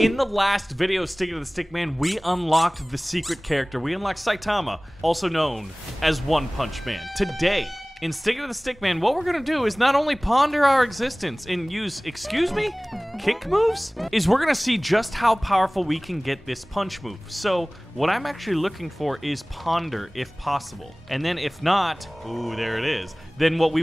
In the last video, Stick to the Stick Man, we unlocked the secret character. We unlocked Saitama, also known as One Punch Man. Today, in Stick to the Stick Man, what we're gonna do is not only ponder our existence and use, excuse me, kick moves, is we're gonna see just how powerful we can get this punch move. So, what I'm actually looking for is ponder if possible. And then if not, ooh, there it is, then what we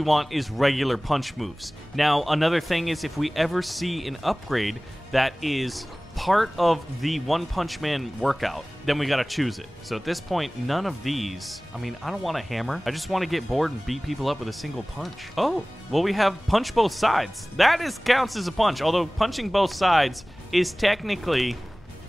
want is regular punch moves. Now, another thing is if we ever see an upgrade that is part of the One Punch Man workout, then we gotta choose it. So at this point, none of these, I mean, I don't want a hammer. I just want to get bored and beat people up with a single punch. Oh, well, we have punch both sides. That is counts as a punch, although punching both sides is technically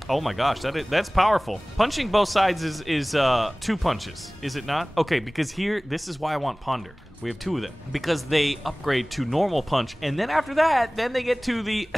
Oh my gosh, that is, that's powerful. Punching both sides is is uh, two punches, is it not? Okay, because here, this is why I want Ponder. We have two of them because they upgrade to normal punch, and then after that, then they get to the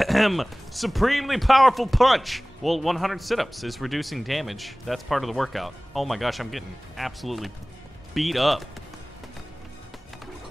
supremely powerful punch. Well, 100 sit-ups is reducing damage. That's part of the workout. Oh my gosh, I'm getting absolutely beat up.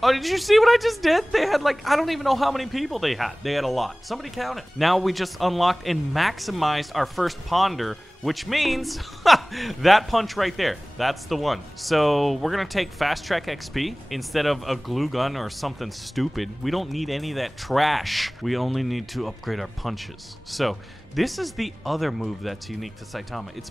Oh, did you see what I just did? They had like, I don't even know how many people they had. They had a lot. Somebody count it. Now we just unlocked and maximized our first ponder, which means that punch right there. That's the one. So we're going to take fast track XP instead of a glue gun or something stupid. We don't need any of that trash. We only need to upgrade our punches. So this is the other move that's unique to Saitama. It's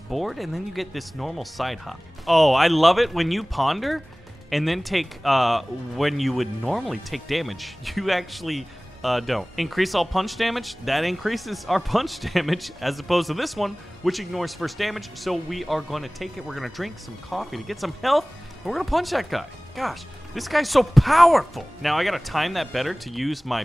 bored and then you get this normal side hop. Oh, I love it when you ponder and then take uh, when you would normally take damage, you actually uh, don't. Increase all punch damage, that increases our punch damage as opposed to this one, which ignores first damage. So we are going to take it, we're going to drink some coffee to get some health, and we're going to punch that guy. Gosh, this guy's so powerful. Now I got to time that better to use my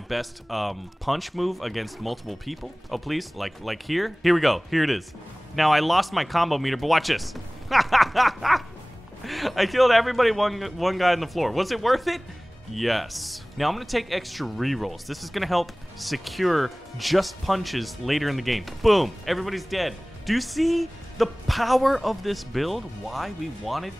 best um, punch move against multiple people. Oh, please, like, like here. Here we go, here it is. Now I lost my combo meter, but watch this. I killed everybody one one guy on the floor. Was it worth it? Yes. Now I'm going to take extra rerolls. This is going to help secure just punches later in the game. Boom. Everybody's dead. Do you see the power of this build? Why we wanted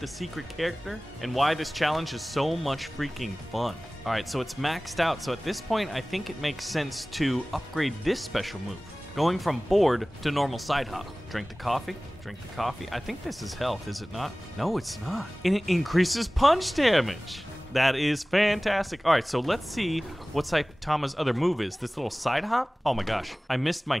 the secret character? And why this challenge is so much freaking fun. Alright, so it's maxed out. So at this point, I think it makes sense to upgrade this special move. Going from bored to normal side hop. Drink the coffee, drink the coffee. I think this is health, is it not? No, it's not. And it increases punch damage. That is fantastic. All right, so let's see what Saitama's other move is. This little side hop? Oh my gosh. I missed my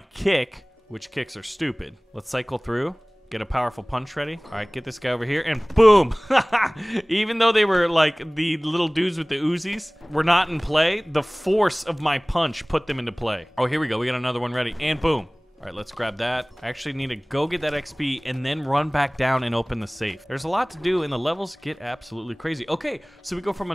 kick, which kicks are stupid. Let's cycle through. Get a powerful punch ready. All right, get this guy over here, and boom! Even though they were like the little dudes with the Uzis were not in play, the force of my punch put them into play. Oh, here we go. We got another one ready, and boom. All right, let's grab that. I actually need to go get that XP and then run back down and open the safe. There's a lot to do and the levels get absolutely crazy. Okay, so we go from a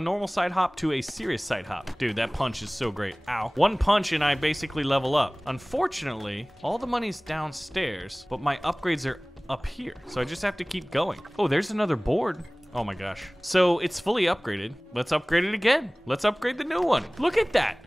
normal side hop to a serious side hop. Dude, that punch is so great. Ow. One punch and I basically level up. Unfortunately, all the money's downstairs, but my upgrades are up here. So I just have to keep going. Oh, there's another board. Oh my gosh. So it's fully upgraded. Let's upgrade it again. Let's upgrade the new one. Look at that.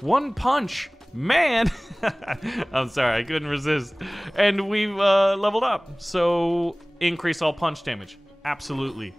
One punch man i'm sorry i couldn't resist. And we've uh, leveled up. So increase all punch damage. Absolutely.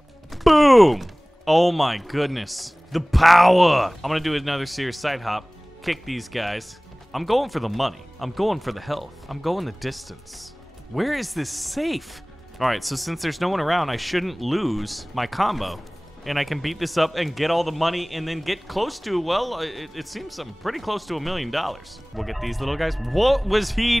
Boom! Oh my goodness. The power! I'm gonna do another serious side hop. Kick these guys. I'm going for the money. I'm going for the health. I'm going the distance. Where is this safe? All right so since there's no one around i shouldn't lose my combo and I can beat this up and get all the money and then get close to, well, it, it seems I'm pretty close to a million dollars. We'll get these little guys. What was he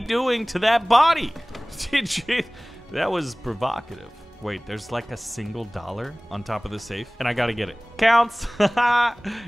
doing to that body? Did you? That was provocative. Wait, there's like a single dollar on top of the safe, and I gotta get it. Counts!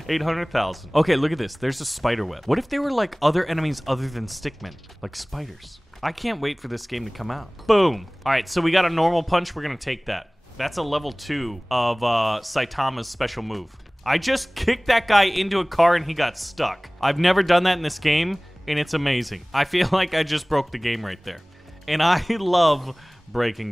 800,000. Okay, look at this. There's a spider web. What if they were like other enemies other than stickmen? Like spiders? I can't wait for this game to come out. Boom. All right, so we got a normal punch. We're gonna take that. That's a level two of uh, Saitama's special move. I just kicked that guy into a car and he got stuck. I've never done that in this game, and it's amazing. I feel like I just broke the game right there. And I love breaking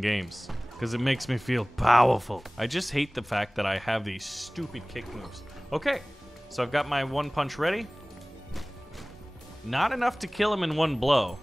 games because it makes me feel powerful. I just hate the fact that I have these stupid kick moves. Okay, so I've got my one punch ready. Not enough to kill him in one blow.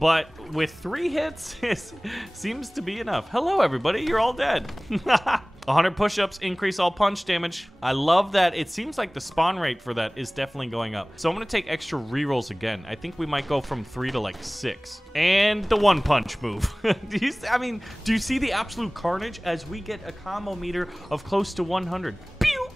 But with three hits, it seems to be enough. Hello, everybody. You're all dead. 100 push-ups, increase all punch damage. I love that. It seems like the spawn rate for that is definitely going up. So I'm going to take extra rerolls again. I think we might go from three to like six. And the one punch move. do you, I mean, do you see the absolute carnage as we get a combo meter of close to 100? Pew!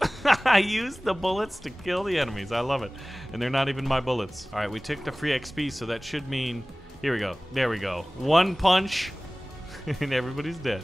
I use the bullets to kill the enemies. I love it. And they're not even my bullets. All right, we took the free XP, so that should mean... Here we go. There we go. One punch, and everybody's dead.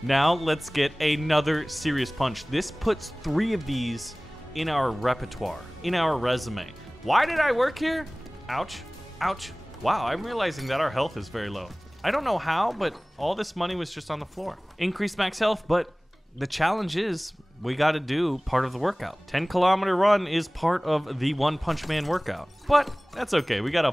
Now let's get another serious punch. This puts three of these in our repertoire, in our resume. Why did I work here? Ouch. Ouch. Wow, I'm realizing that our health is very low. I don't know how, but all this money was just on the floor. Increased max health, but the challenge is we got to do part of the workout. 10 kilometer run is part of the One Punch Man workout. But that's okay. We got a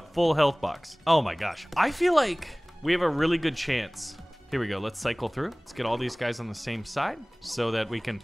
full health box. Oh my gosh. I feel like we have a really good chance here we go. Let's cycle through. Let's get all these guys on the same side so that we can...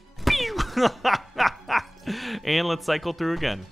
and let's cycle through again.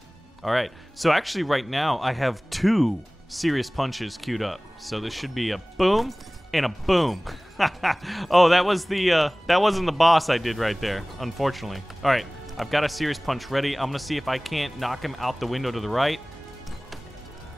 All right. So actually right now I have two serious punches queued up. So this should be a boom and a boom. oh, that was the uh, that wasn't the boss I did right there, unfortunately. All right. I've got a serious punch ready. I'm to see if I can't knock him out the window to the right.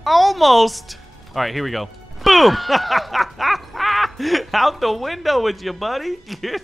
Almost. All right, here we go. Boom! Out the window with you, buddy.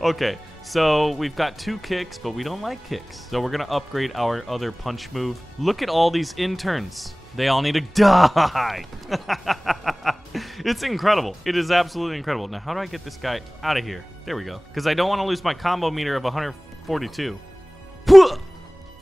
okay, so we've got two kicks, but we don't like kicks. So we're to upgrade our other punch move. Look at all these interns. They all need to die. it's incredible. It is absolutely incredible. Now, how do I get this guy out of here? There we go. Because I don't want to lose my combo meter of 142.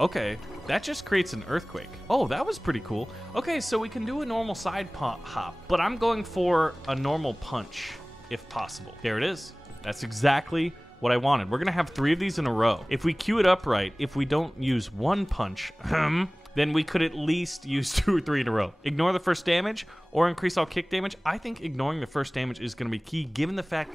Okay, that just creates an earthquake. Oh, that was pretty cool. Okay, so we can do a normal side hop, but I'm going for a normal punch, if possible. There it is. That's exactly what I wanted. We're gonna have three of these in a row. If we queue it up right, if we don't use one punch, hmm, then we could at least use two or three in a row. Ignore the first damage or increase all kick damage. I think ignoring the first damage is going to be key given the fact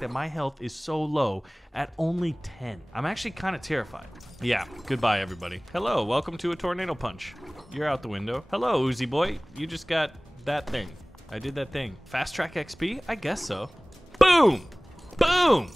that my health is so low at only 10. I'm actually kind of terrified. Yeah, goodbye everybody. Hello, welcome to a tornado punch. You're out the window. Hello, Uzi boy. You just got that thing. I did that thing. Fast track XP? I guess so. Boom! Boom!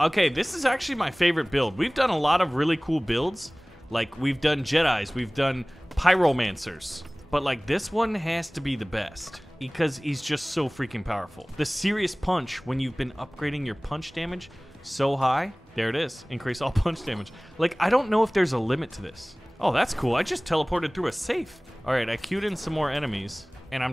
Okay, this is actually my favorite build. We've done a lot of really cool builds. Like, we've done Jedis, we've done pyromancers. But like this one has to be the best because he's just so freaking powerful. The serious punch when you've been upgrading your punch damage so high, there it is. Increase all punch damage. Like I don't know if there's a limit to this. Oh, that's cool. I just teleported through a safe. All right, I queued in some more enemies and I'm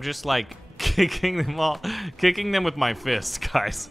just like kicking them all, kicking them with my fists, guys.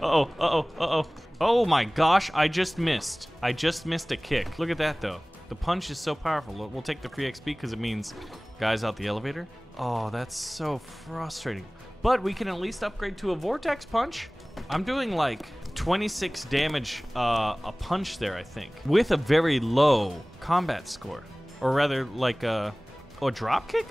Uh-oh, uh-oh, uh-oh. Oh my gosh, I just missed. I just missed a kick. Look at that though. The punch is so powerful. We'll take the free XP because it means guys out the elevator. Oh, that's so frustrating. But we can at least upgrade to a Vortex Punch. I'm doing like 26 damage uh, a punch there, I think, with a very low combat score. Or rather, like a, oh, a drop kick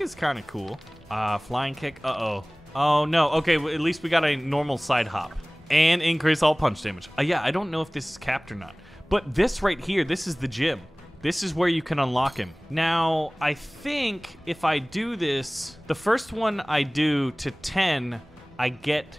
is kind of cool. Uh, flying kick, uh-oh. Oh, no. Okay, at least we got a normal side hop. And increase all punch damage. Uh, yeah, I don't know if this is capped or not. But this right here, this is the gym. This is where you can unlock him. Now, I think if I do this, the first one I do to 10, I get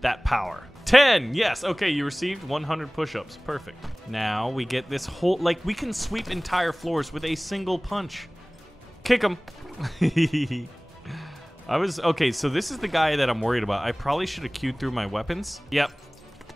that power. 10! Yes, okay, you received 100 push-ups. Perfect. Now we get this whole, like, we can sweep entire floors with a single punch. Kick him. I was, okay, so this is the guy that I'm worried about. I probably should have queued through my weapons. Yep.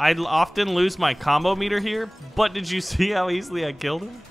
I often lose my combo meter here, but did you see how easily I killed him?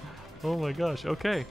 Oh my gosh, okay.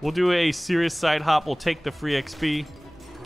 We'll do a serious side hop. We'll take the free XP.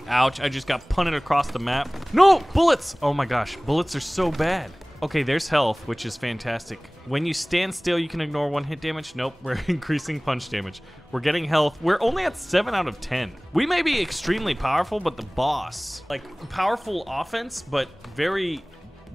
Ouch, I just got punted across the map. No, bullets! Oh my gosh, bullets are so bad. Okay, there's health, which is fantastic. When you stand still, you can ignore one hit damage. Nope, we're increasing punch damage. We're getting health. We're only at 7 out of 10. We may be extremely powerful, but the boss, like, powerful offense, but very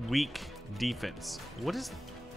weak defense. What is...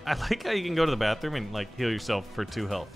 I like how you can go to the bathroom and, like, heal yourself for 2 health.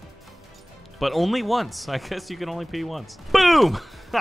But only once. I guess you can only pee once. Boom!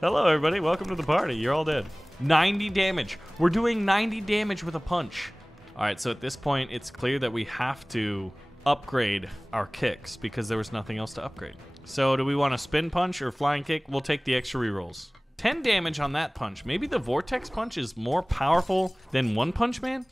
Hello, everybody. Welcome to the party. You're all dead. 90 damage. We're doing 90 damage with a punch. All right, so at this point, it's clear that we have to upgrade our kicks because there was nothing else to upgrade. So do we want a spin punch or flying kick? We'll take the extra rerolls. 10 damage on that punch. Maybe the Vortex Punch is more powerful than One Punch Man?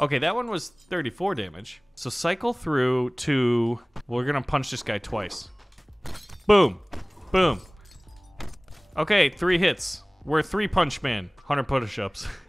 Okay, that one was 34 damage. So cycle through to... We're gonna punch this guy twice. Boom. Boom. Okay, three hits. We're three punch man. 100 push-ups.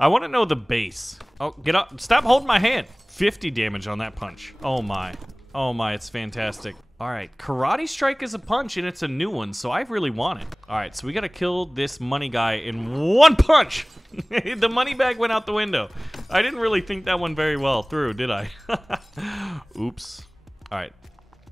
I want to know the base. Oh, get up. Stop holding my hand. 50 damage on that punch. Oh my. Oh my, it's fantastic. All right, Karate Strike is a punch, and it's a new one, so I really want it. All right, so we gotta kill this money guy in one punch. the money bag went out the window. I didn't really think that one very well through, did I? Oops. All right,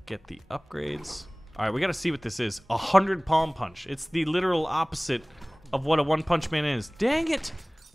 get the upgrades. All right, we gotta see what this is. A hundred palm punch. It's the literal opposite of what a one punch man is. Dang it!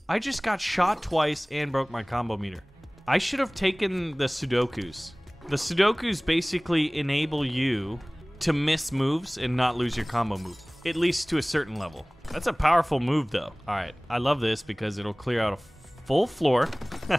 I just got shot twice and broke my combo meter. I should have taken the Sudokus. The Sudokus basically enable you to miss moves and not lose your combo move, at least to a certain level. That's a powerful move, though. All right, I love this because it'll clear out a full floor.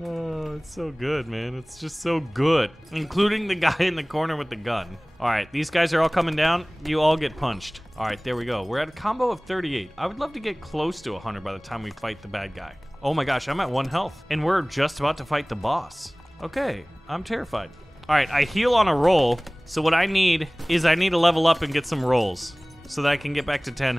oh, it's so good, man. It's just so good, including the guy in the corner with the gun. All right, these guys are all coming down. You all get punched. All right, there we go. We're at a combo of 38. I would love to get close to 100 by the time we fight the bad guy. Oh my gosh, I'm at one health. And we're just about to fight the boss. Okay, I'm terrified. All right, I heal on a roll. So what I need is I need to level up and get some rolls so that I can get back to 10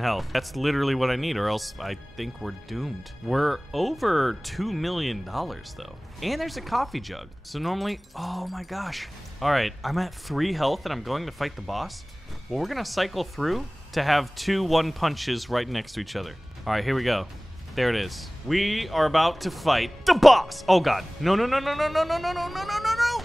health. That's literally what I need or else I think we're doomed. We're over $2 million though. And there's a coffee jug. So normally, oh my gosh. All right, I'm at three health and I'm going to fight the boss. Well, we're gonna cycle through to have two one punches right next to each other. All right, here we go. There it is. We are about to fight the boss. Oh god. No, no, no, no, no, no, no, no, no, no, no, no, no.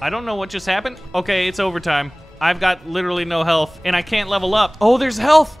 I don't know what just happened. Okay, it's overtime. I've got literally no health and I can't level up. Oh, there's health.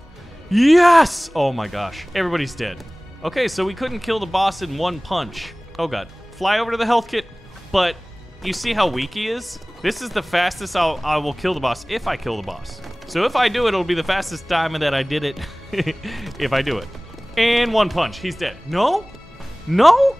Yes. Oh my gosh. Everybody's dead. Okay, so we couldn't kill the boss in one punch. Oh god. Fly over to the health kit. But you see how weak he is? This is the fastest I'll, I will kill the boss if I kill the boss. So if I do it, it'll be the fastest time that I did it if I do it. And one punch. He's dead. No? No?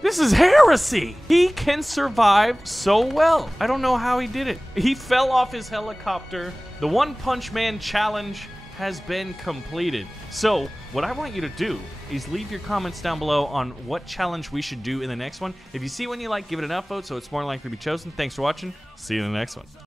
This is heresy. He can survive so well. I don't know how he did it. He fell off his helicopter. The One Punch Man challenge has been completed. So, what I want you to do is leave your comments down below on what challenge we should do in the next one. If you see one you like, give it an upvote so it's more likely to be chosen. Thanks for watching. See you in the next one.